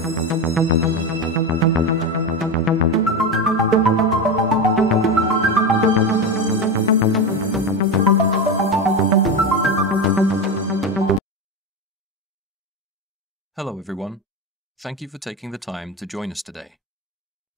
Hello everyone. Thank you for taking the time to join us today.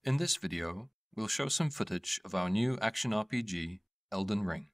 In this video, we'll show some footage of our new action RPG, Elden Ring.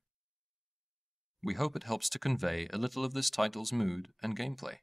We hope it helps to convey a little of this title's mood and gameplay.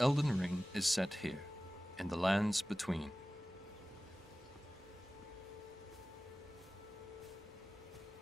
Elden Ring is set here, in the lands between.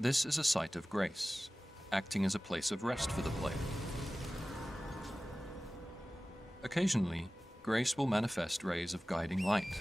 This is a site of grace, acting as a place of rest for the player. Occasionally, grace will manifest rays of guiding light.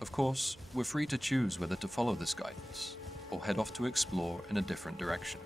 Of course, we're free to choose whether to follow this guidance, or head off to explore in a different direction.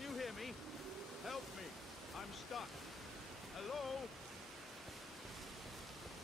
Can you hear me? Help me. I'm stuck. Hello?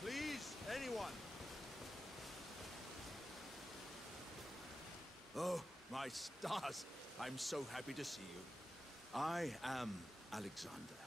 Please, anyone? Oh, my stars. I'm so happy to see you. I am Alexander,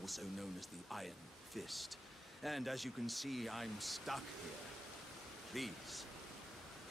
also known as the Iron Fist. And as you can see, I'm stuck here. Please,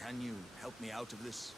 can you help me out of this?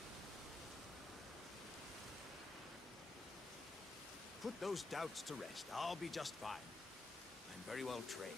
Put those doubts to rest. I'll be just fine. I'm very well trained.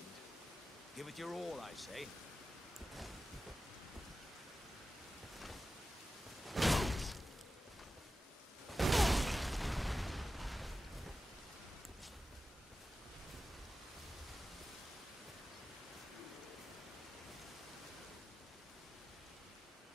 Give it your all, I say.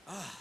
Ah.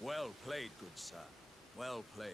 Well played, good sir. Well played.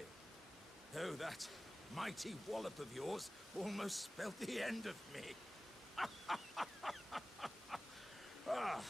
Though that mighty wallop of yours almost spelt the end of me. ah.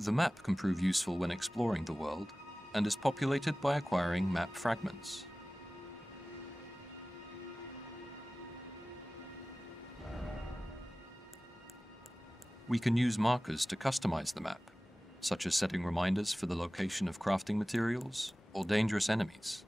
The map can prove useful when exploring the world, and is populated by acquiring map fragments. We can use markers to customize the map, such as setting reminders for the location of crafting materials or dangerous enemies.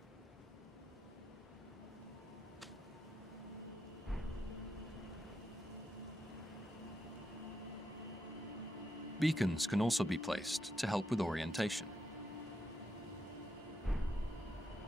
Beacons can also be placed to help with orientation.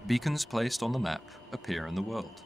Beacons placed on the map appear in the world.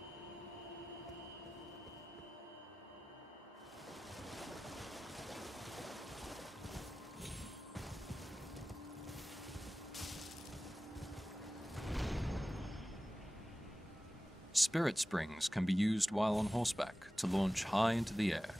Spirit springs can be used while on horseback to launch high into the air.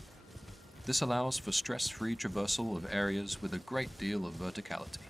This allows for stress-free traversal of areas with a great deal of verticality.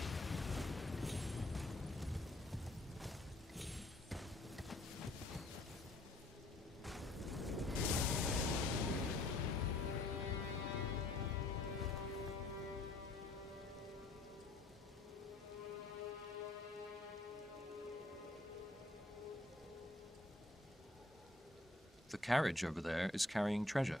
Carriage over there is carrying treasure,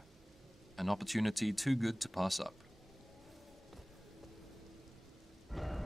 an opportunity too good to pass up.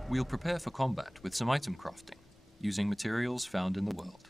We'll prepare for combat with some item crafting, using materials found in the world.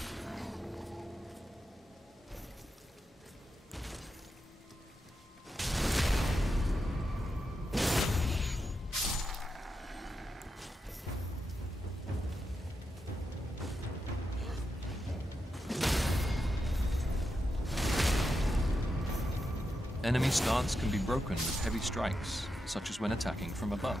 Enemy stance can be broken with heavy strikes, such as when attacking from above.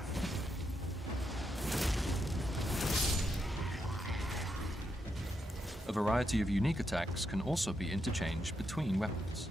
A variety of unique attacks can also be interchanged between weapons.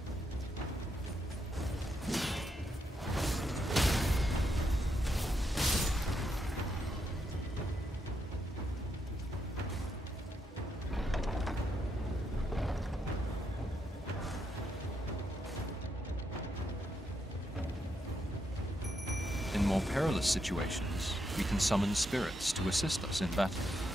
Situations, we can summon spirits to assist us in battle.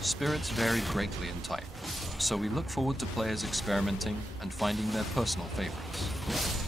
Spirits vary greatly in type, so we look forward to players experimenting and finding their personal favorites.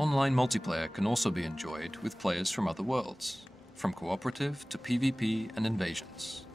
Online multiplayer can also be enjoyed with players from other worlds, from cooperative to PvP and invasions.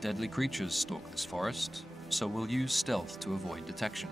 Deadly creatures stalk this forest, so we'll use stealth to avoid detection.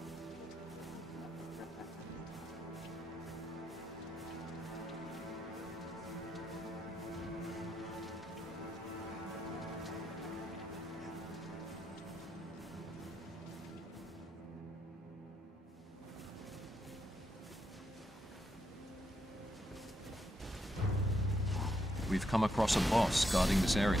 We've come across a boss guarding this area.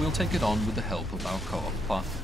We'll take it on with the help of our co-op partner.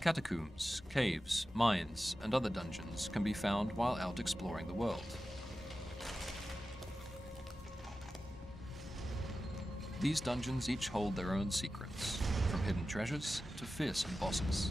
Catacombs, caves, mines, and other dungeons can be found while out exploring the world. These dungeons each hold their own secrets, from hidden treasures to fearsome bosses.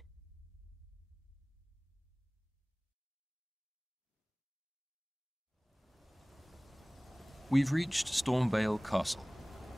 We've reached Stormveil Castle,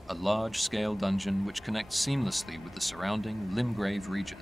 a large-scale dungeon which connects seamlessly with the surrounding Limgrave region.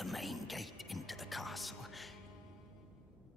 The main gate into the castle.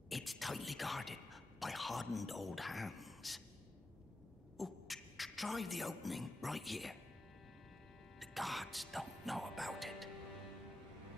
It's tightly guarded by hardened old hands. Oh, try the opening right here. The guards don't know about it.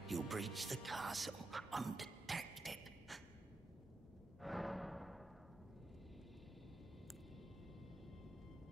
You'll breach the castle undetected.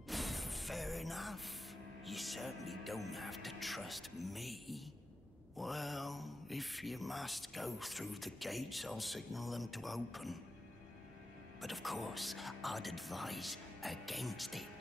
Fair enough. You certainly don't have to trust me. Well, if you must go through the gates, I'll signal them to open. But of course, I'd advise against it.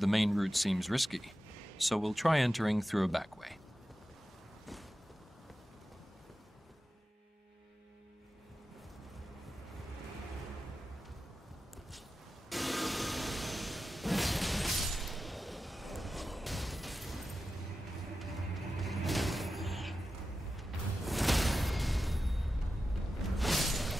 The main route seems risky, so we'll try entering through a back way.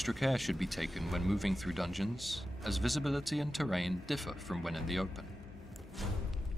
Extra care should be taken when moving through dungeons, as visibility and terrain differ from when in the open.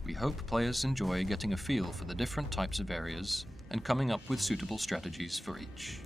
We hope players enjoy getting a feel for the different types of areas and coming up with suitable strategies for each.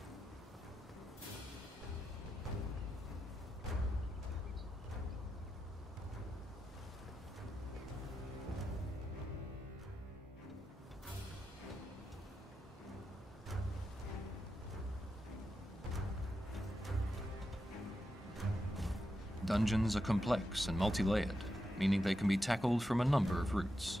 Dungeons are complex and multi-layered, meaning they can be tackled from a number of routes.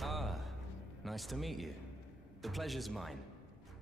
Ah, nice to meet you. The pleasure's mine.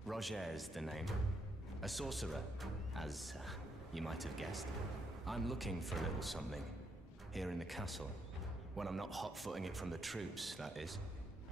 Rogier is the name. A sorcerer, as uh, you might have guessed. I'm looking for a little something here in the castle. When I'm not hot-footing it from the troops, that is.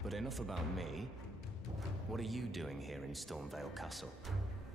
But enough about me. What are you doing here in Stormveil Castle?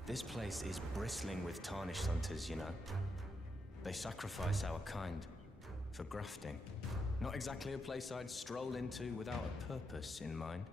This place is bristling with tarnished hunters, you know. They sacrifice our kind for grafting. Not exactly a place I'd stroll into without a purpose in mind.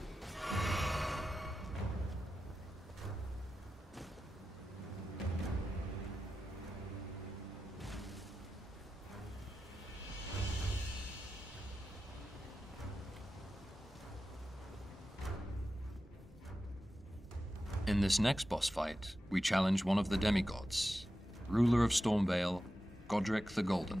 In this next boss fight, we challenge one of the demigods, ruler of Stormveil, Godrick the Golden.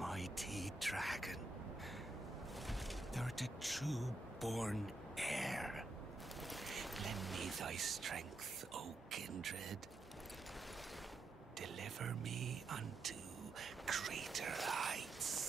Mighty dragon, thou'rt a true born heir. Lend me thy strength, O kindred. Deliver me unto greater heights.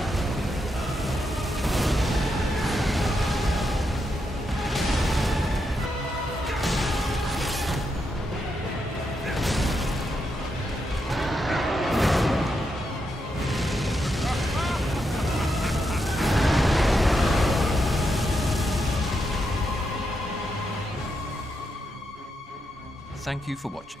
Thank you for watching.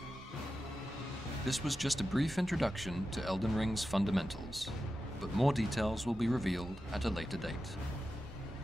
This was just a brief introduction to Elden Ring's fundamentals, but more details will be revealed at a later date.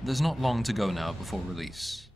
There's not long to go now before release.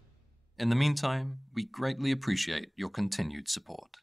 In the meantime, we greatly appreciate your continued support.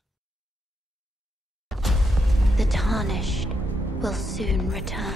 The tarnished will soon return.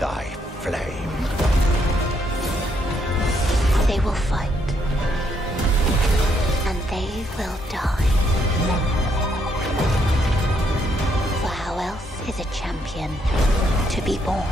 Thy flame. They will fight. And they will die. For how else is a champion to be born?